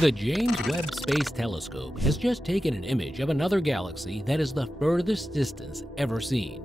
The James Webb Space Telescope has just taken an image of another galaxy that is the furthest distance ever seen,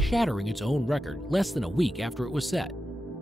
shattering its own record less than a week after it was set.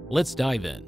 Let's dive in.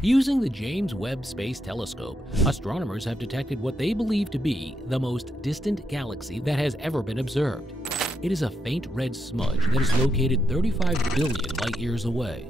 Using the James Webb Space Telescope, astronomers have detected what they believe to be the most distant galaxy that has ever been observed. It is a faint red smudge that is located 35 billion light years away.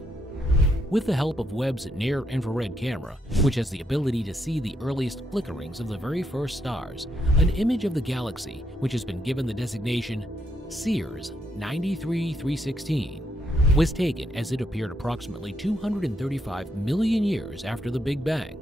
With the help of Webb's near-infrared camera, which has the ability to see the earliest flickerings of the very first stars, an image of the galaxy, which has been given the designation CEERS 93316, was taken as it appeared approximately 235 million years after the Big Bang.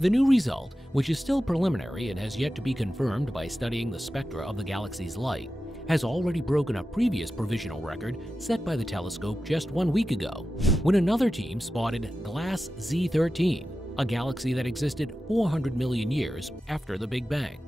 The new result, which is still preliminary and has yet to be confirmed by studying the spectra of the galaxy's light, has already broken a previous provisional record set by the telescope just one week ago, when another team spotted GLASS Z13, a galaxy that existed 400 million years after the Big Bang.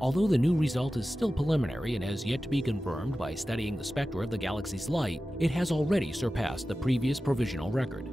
Although the new result is still preliminary and has yet to be confirmed by studying the spectra of the galaxy's light, it has already surpassed the previous provisional record.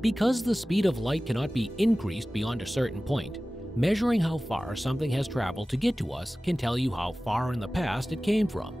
Because the speed of light cannot be increased beyond a certain point, Measuring how far something has traveled to get to us can tell you how far in the past it came from.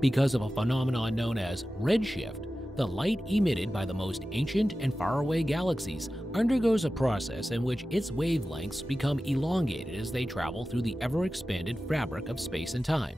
Because of a phenomenon known as redshift, the light emitted by the most ancient and faraway galaxies undergoes a process in which its wavelengths become elongated as they travel through the ever-expanded fabric of space and time.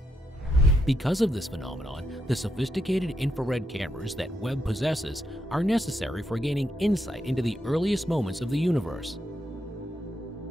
Because of this phenomenon, the sophisticated infrared cameras that Webb possesses are necessary for gaining insight into the earliest moments of the universe.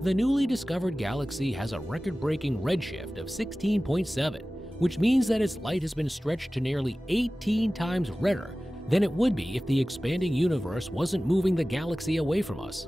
The newly discovered galaxy has a record-breaking redshift of 16.7, which means that its light has been stretched to nearly 18 times redder than it would be if the expanding universe wasn't moving the galaxy away from us.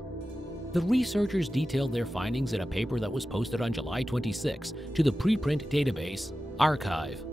The researchers detailed their findings in a paper that was posted on July 26 to the preprint database arXiv.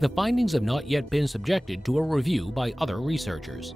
The findings have not yet been subjected to a review by other researchers.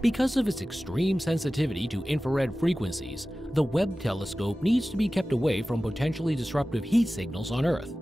Because of its extreme sensitivity to infrared frequencies, the Webb telescope needs to be kept away from potentially disruptive heat signals on Earth.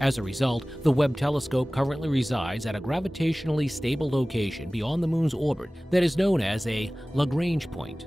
As a result, the Webb telescope currently resides at a gravitationally stable location beyond the Moon's orbit that is known as a Lagrange point.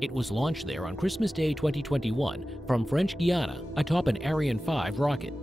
It was launched there on Christmas Day 2021 from French Guiana atop an Ariane 5 rocket.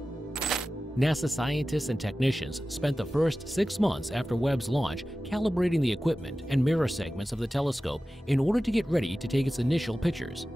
NASA scientists and technicians spent the first six months after Webb's launch calibrating the equipment and mirror segments of the telescope in order to get ready to take its initial pictures.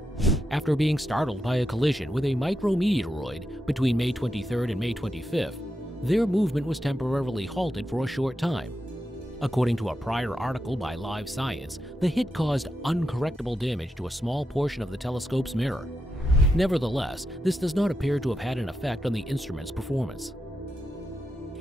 After being startled by a collision with a micrometeoroid between May 23rd and May 25th, their movement was temporarily halted for a short time. According to a prior article by Live Science, the hit caused uncorrectable damage to a small portion of the telescope's mirror. Nevertheless, this does not appear to have had an effect on the instrument's performance.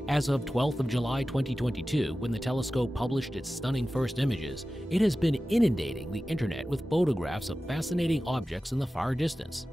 As of 12th of July 2022, when the telescope published its stunning first images, it has been inundating the internet with photographs of fascinating objects in the far distance.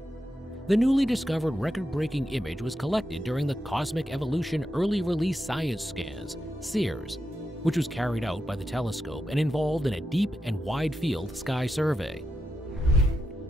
The newly discovered record-breaking image was collected during the Cosmic Evolution Early Release Science Scans, CEERS, which was carried out by the telescope and involved in a deep and wide-field sky survey.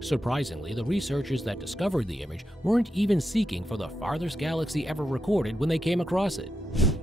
Surprisingly, the researchers that discovered the image weren't even seeking for the farthest galaxy ever recorded when they came across it.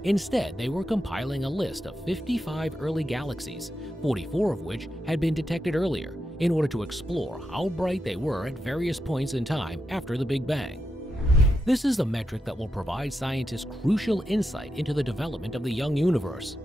Instead, they were compiling a list of 55 early galaxies, 44 of which had been detected earlier, in order to explore how bright they were at various points in time after the Big Bang. This is the metric that will provide scientists crucial insight into the development of the young universe.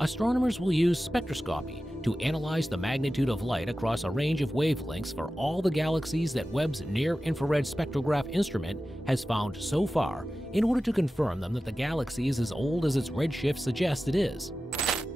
Astronomers will use spectroscopy to analyze the magnitude of light across a range of wavelengths for all the galaxies that Webb's near-infrared spectrograph instrument has found so far in order to confirm them that the galaxy is as old as its redshift suggests it is.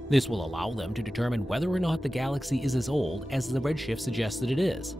This will allow them to determine whether or not the galaxy is as old as the redshift suggests that it is.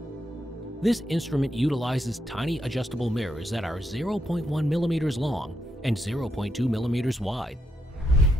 This instrument utilizes tiny adjustable mirrors that are 0.1 millimeters long and 0.2 millimeters wide.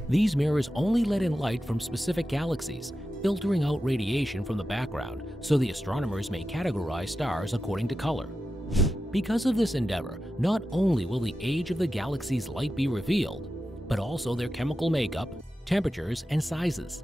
These mirrors only let in light from specific galaxies, filtering out radiation from the background so the astronomers may categorize stars according to color. Because of this endeavor, not only will the age of the galaxy's light be revealed, but also their chemical makeup, temperatures, and sizes.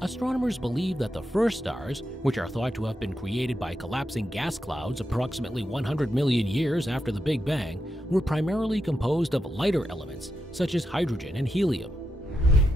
Astronomers believe that the first stars, which are thought to have been created by collapsing gas clouds approximately 100 million years after the Big Bang, were primarily composed of lighter elements such as hydrogen and helium.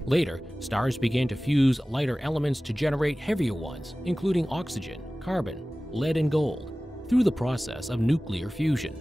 Later, stars began to fuse lighter elements to generate heavier ones, including oxygen, carbon, lead, and gold, through the process of nuclear fusion.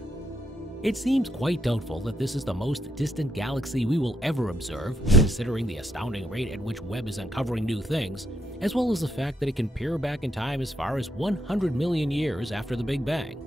It seems quite doubtful that this is the most distant galaxy we will ever observe, considering the astounding rate at which Webb is uncovering new things, as well as the fact that it can peer back in time as far as 100 million years after the Big Bang.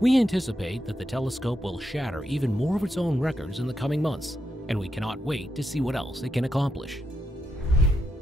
We anticipate that the telescope will shatter even more of its own records in the coming months, and we cannot wait to see what else it can accomplish.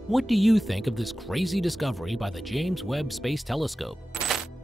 What do you think of this crazy discovery by the James Webb Space Telescope?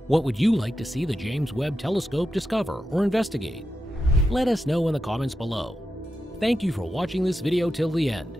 What would you like to see the James Webb Telescope discover or investigate? Let us know in the comments below. Thank you for watching this video till the end.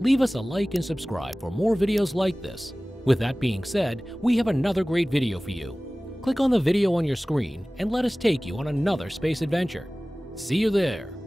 Leave us a like and subscribe for more videos like this. With that being said, we have another great video for you. Click on the video on your screen and let us take you on another space adventure. See you there!